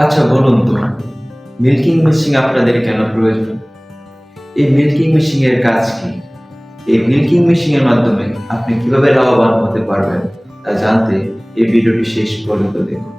আচ্ছা বলুন তো মিল্কিং মেশিন আপনাদের কেন প্রয়োজন? এই মিল্কিং মেশিন এর কাজ কি? এই মিল্কিং মেশিন এর মাধ্যমে আপনি কীভাবে লাভবান হতে পারবেন তা জানতে এই ভিডিওটি শেষ পর্যন্ত দেখুন।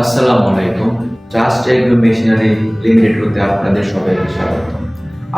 আসসালামু আলাইকুম জাস্ট এগ্রো মেশিনারি লিমিটেড হতে আপনাদের সবাইকে স্বাগত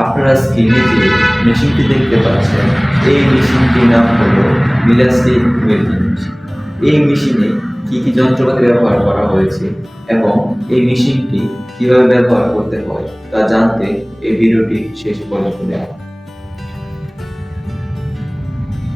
আপনারা স্ক্রিনে যে মেশিনটি দেখতে পাচ্ছেন, এই মেশিনটির নাম হলো মিলাসি ওয়েল্ডিং মেশিন এই মেশিনে কি কি যন্ত্রপাতি ব্যবহার করা হয়েছে এবং এই মেশিনটি কীভাবে ব্যবহার করতে হয় তা জানতে এই ভিডিওটি শেষ পর্যন্ত দেখুন।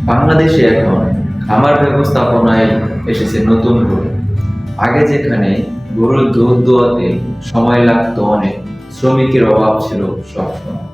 বাংলাদেশে এখন খামার ব্যবস্থাপনায় এসেছে নতুন রূপ আগে যেখানে গরুর দুধ দোয়াতে সময় লাগতো অনেক, শ্রমিকের অভাব ছিল সবসময়।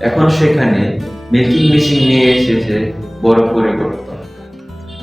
এখন সেখানে মেকিং মেশিন নিয়ে এসেছে বড় পরিবর্তন।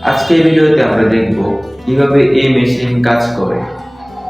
আজকে এই ভিডিওতে আমরা দেখব কীভাবে এই মেশিন কাজ করে।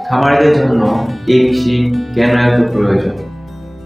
খামারিদের জন্য এই মেশিন কেন এত প্রয়োজন?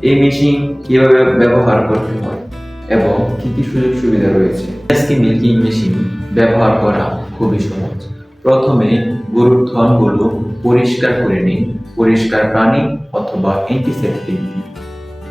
এই মেশিন কীভাবে ব্যবহার করতে হয় এবং কি কি সুযোগ সুবিধা রয়েছে? আজকে মিল্কিং মেশিন ব্যবহার করা খুবই সহজ। প্রথমে গরুর থনগুলো পরিষ্কার করে নিন। পরিষ্কার পানি অথবা অ্যান্টিসেপটিক দিন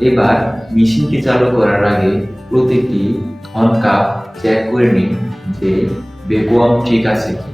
এবার মেশিনটি চালু করার আগে প্রতিটি থন কাপ চেক করে নিন যে বেকুয়াম ঠিক আছে কি।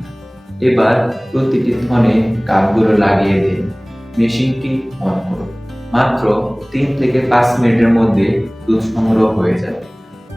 এবার প্রতিটি থনে কাপগুলো লাগিয়ে দিন। মেশিনটি অন করুন। মাত্র তিন থেকে পাঁচ মিনিটের মধ্যে দুধ সংগ্রহ হয়ে যাবে।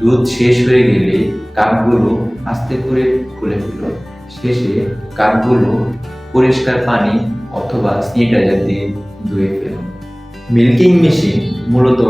দুধ শেষ হয়ে গেলে কাপগুলো আস্তে করে খুলে ফেলুন। শেষে কাপগুলো পরিষ্কার পানি অথবা স্যানিটাইজার দিয়ে ধুয়ে ফেলুন। মিল্কিং মেশিন মূলত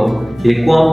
ভ্যাকুয়াম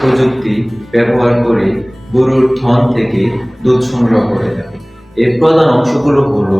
প্রযুক্তি ব্যবহার করে গরুর থন থেকে দুধ সংগ্রহ করে থাকে। এর প্রধান অংশগুলো হল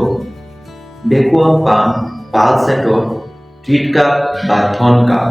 ভ্যাকুয়াম পাম্প পালসেটর ট্রিট কাপ বা থন কাপ,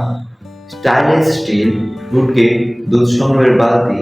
স্টাইলেস স্টিল রুট গেট দুধ সংগ্রহের বালতি,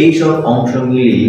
এইসব অংশ মিলিয়ে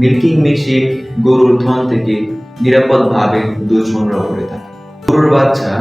মিল্কিং মেশিন গরুর থন থেকে নিরাপদভাবে দুধ সংগ্রহ করে থাকে। গরুর বাচ্চা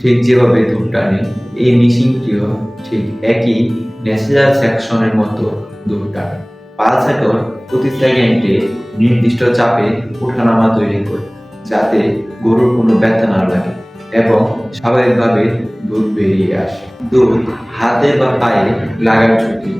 ঠিক যেভাবে দুধ টানে এই মেশিনটিও ঠিক একই ন্যাচারাল সেকশনের মতো দুধ টানে পালসেটর প্রতি সেকেন্ডে নির্দিষ্ট চাপে ওঠানামা তৈরি করে, যাতে গরুর কোনো ব্যথা না লাগে এবং স্বাভাবিকভাবে দুধ বেরিয়ে আসে। দুধ হাতে বা পায়ে লাগার ঝুঁকি।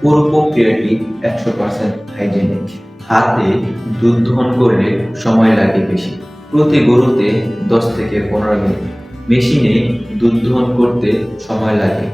পুরো প্রক্রিয়াটি একশো পার্সেন্ট হাইজেনিক হাতে দুধ দহন করলে সময় লাগে বেশি। প্রতি গরুতে দশ থেকে পনেরো মিনিট। মেশিনে দুধ দহন করতে সময় লাগে।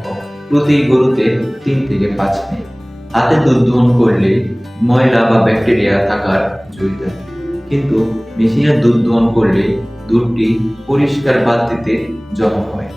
প্রতি গরুতে তিন থেকে পাঁচ মিনিট। হাতে দুধ দহন করলে ময়লা বা ব্যাকটেরিয়া থাকার ঝুঁকি থাকে কিন্তু মেশিনে দুধ দহন করলে দুধটি পরিষ্কার বালতিতে জমা হয়।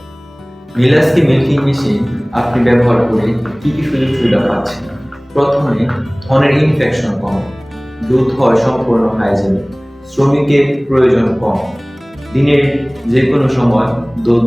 মিলাসকি মিল্কিং মেশিন আপনি ব্যবহার করে কি কি সুযোগ সুবিধা পাচ্ছেন? প্রথমে ধনের ইনফেকশন কম। দুধ হয় সম্পূর্ণ হাইজেনিক শ্রমিকের প্রয়োজন কম। দিনের যে কোনো সময় দুধ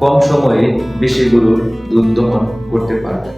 কম সময়ে বেশি গরুর দুধ দহন করতে পারবে।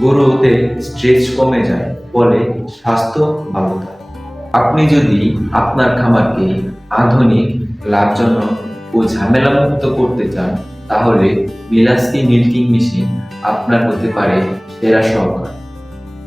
গরুতে স্ট্রেস কমে যায়, ফলে স্বাস্থ্য ভালো থাকে। আপনি যদি আপনার খামারকে আধুনিক, লাভজনক ও ঝামেলামুক্ত করতে চান, তাহলে মিলাসকি মিল্কিং মেশিন আপনার হতে পারে সেরা সহকার।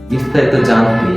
বিস্তারিত জানতে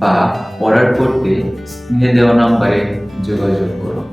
বা অর্ডার করতে স্ক্রিনে দেওয়া নাম্বারে যোগাযোগ করুন